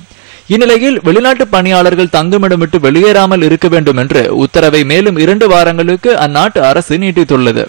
இந்நிலையில் வெளிநாட்டு பணியாளர்கள் தங்குமிடம் விட்டு வெளியேறாமல் இருக்க வேண்டும் என்று உத்தரவை மேலும் இரண்டு வாரங்களுக்கு அந்நாட்டு அரசு நீட்டித்துள்ளது.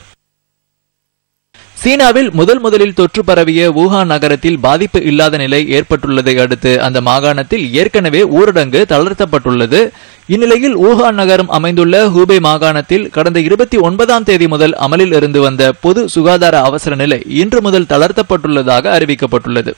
சீனாவில் முதல் முதலில் தொற்று பரவிய வூஹான் நகரத்தில் பாதிப்பு இல்லாத நிலை ஏற்பட்டுள்ளதை அடுத்து அந்த மாகாணத்தில் ஏற்கனவே ஊரடங்கு தளர்த்தப்பட்டுள்ளது. இந்நிலையில் வூஹான் நகரம் அமைந்துள்ள ஹூபே மாகாணத்தில் கடந்த இருபத்தி ஒன்பதாம் தேதி முதல் அமலில் இருந்து வந்த பொது சுகாதார அவசர நிலை இன்று முதல் தளர்த்தப்பட்டுள்ளதாக அறிவிக்கப்பட்டுள்ளது.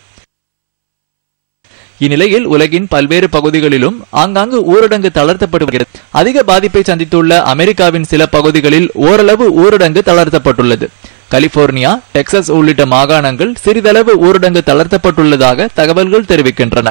இந்நிலையில் உலகின் பல்வேறு பகுதிகளிலும் ஆங்காங்கு ஊரடங்கு தளர்த்தப்பட்டு வருகிறது அதிக பாதிப்பை சந்தித்துள்ள அமெரிக்காவின் சில பகுதிகளில் ஓரளவு ஊரடங்கு தளர்த்தப்பட்டுள்ளது. கலிபோர்னியா டெக்சாஸ் உள்ளிட்ட மாகாணங்கள் சிறிதளவு ஊரடங்கு தளர்த்தப்பட்டுள்ளதாக தகவல்கள் தெரிவிக்கின்றன.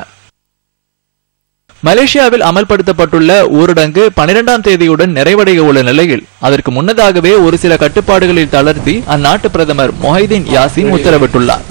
மலேசியாவில் அமல்படுத்தப்பட்டுள்ள ஊரடங்கு பனிரெண்டாம் தேதியுடன் நிறைவடைய உள்ள நிலையில் அதற்கு முன்னதாகவே ஒரு சில கட்டுப்பாடுகளில் தளர்த்தி அந்நாட்டு பிரதமர் மொஹைதீன் யாசின் உத்தரவிட்டுள்ளார்.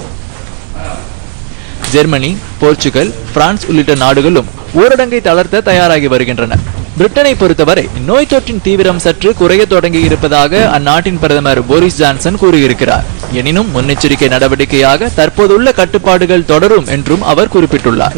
ஜெர்மனி போர்ச்சுகல் பிரான்ஸ் உள்ளிட்ட நாடுகளும் ஊரடங்கை தளர்த்த தயாராகி வருகின்றன. பிரிட்டனை பொறுத்தவரை நோய் தொற்றின் தீவிரம் சற்று குறைய தொடங்கி இருப்பதாக அந்நாட்டின் பிரதமர் போரிஸ் ஜான்சன் கூறியிருக்கிறார். எனினும் முன்னெச்சரிக்கை நடவடிக்கையாக தற்போதுள்ள கட்டுப்பாடுகள் தொடரும் என்றும் அவர் குறிப்பிட்டுள்ளார்.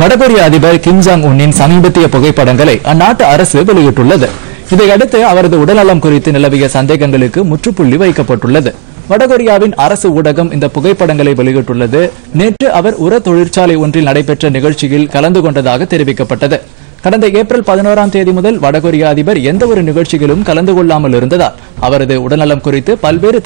வடகொரிய அதிபர் கிம் ஜாங் உன்னின் சமீபத்திய புகைப்படங்களை அந்நாட்டு அரசு வெளியிட்டுள்ளது. இதையடுத்து அவரது உடல்நலம் குறித்து நிலவிய சந்தேகங்களுக்கு முற்றுப்புள்ளி வைக்கப்பட்டுள்ளது. வடகொரியாவின் அரசு ஊடகம் இந்த புகைப்படங்களை வெளியிட்டுள்ளது. நேற்று அவர் உர தொழிற்சாலை ஒன்றில் நடைபெற்ற நிகழ்ச்சியில் கலந்து கொண்டதாக தெரிவிக்கப்பட்டது. கடந்த ஏப்ரல் பதினோராம் தேதி முதல் வடகொரிய அதிபர் எந்த ஒரு நிகழ்ச்சியிலும் கலந்து கொள்ளாமல் இருந்ததால் அவரது உடல்நலம் குறித்து பல்வேறு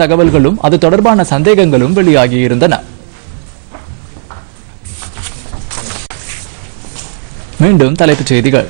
தகவல்களும் அது தொடர்பான சந்தேகங்களும் வெளியாகியிருந்தன. மீண்டும் தலைப்புச் செய்திகள்.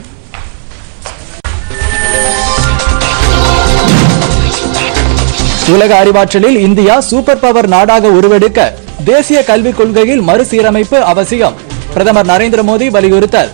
உலக அறிவாற்றலில் இந்தியா சூப்பர் பவர் நாடாக உருவெடுக்க தேசிய கல்விக் கொள்கையில் மறுசீரமைப்பு அவசியம். பிரதமர் நரேந்திர மோடி வலியுறுத்தல்.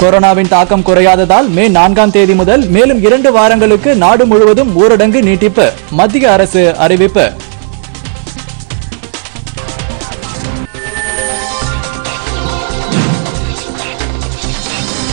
கொரோனாவின் தாக்கம் குறையாததால் மே நான்காம் தேதி முதல் மேலும் இரண்டு வாரங்களுக்கு நாடு முழுவதும் ஊரடங்கு நீட்டிப்பு மத்திய அரசு அறிவிப்பு.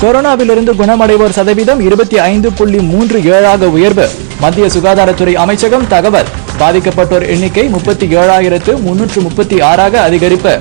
கொரோனாவிலிருந்து குணமடைவோர் சதவீதம் இருபத்தி ஐந்து புள்ளி மூன்று ஏழாக உயர்வு. மத்திய சுகாதாரத்துறை அமைச்சகம் தகவல் பாதிக்கப்பட்டோர் எண்ணிக்கை முப்பத்தி ஏழாயிரத்து முன்னூற்று முப்பத்தி ஆறாக அதிகரிப்பு.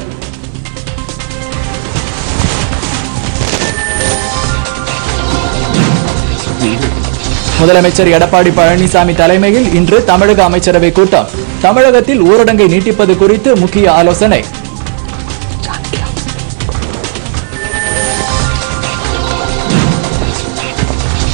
முதலமைச்சர் எடப்பாடி பழனிசாமி தலைமையில் இன்று தமிழக அமைச்சரவை கூட்டம். தமிழகத்தில் ஊரடங்கை நீட்டிப்பது குறித்து முக்கிய ஆலோசனை.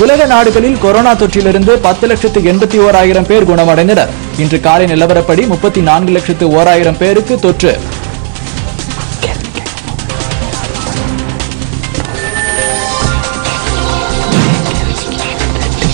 உலக நாடுகளில் கொரோனா தொற்றிலிருந்து பத்து லட்சத்து எண்பத்தி ஓராயிரம் பேர் குணமடைந்தனர். இன்று காலை நிலவரப்படி முப்பத்தி நான்கு லட்சத்து ஓராயிரம் பேருக்கு தொற்று.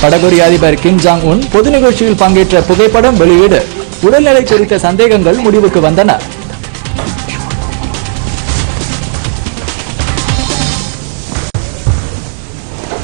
வடகொரிய அதிபர் கிம் ஜாங் உன் பொது நிகழ்ச்சியில் பங்கேற்ற புகைப்படம் வெளியீடு. உடல்நிலை குறித்த சந்தேகங்கள் முடிவுக்கு வந்தன.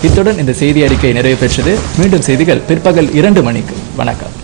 இத்துடன் இந்த செய்தி அறிக்கை நிறைவு பெற்றது. மீண்டும் செய்திகள் பிற்பகல் இரண்டு மணிக்கு. வணக்கம்.